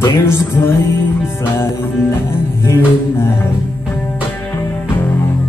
There's a plane flying out here tonight.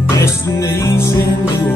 Destination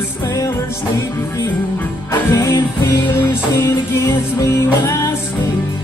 this spell sleepy feel. I can't feel your skin against me when I sleep.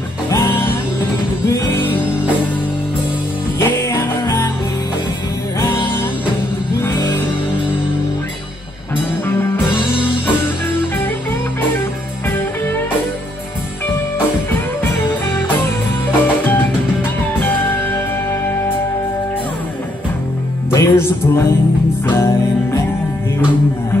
There's a plane flying out here now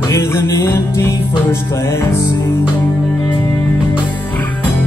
With an empty first class seat.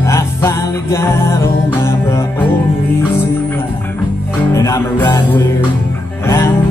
I finally got all my priorities in line And I'm right where I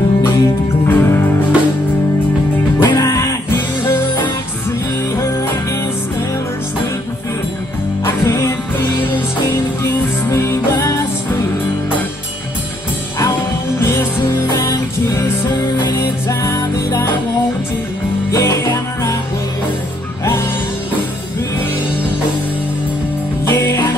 that I want.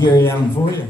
here I am for you.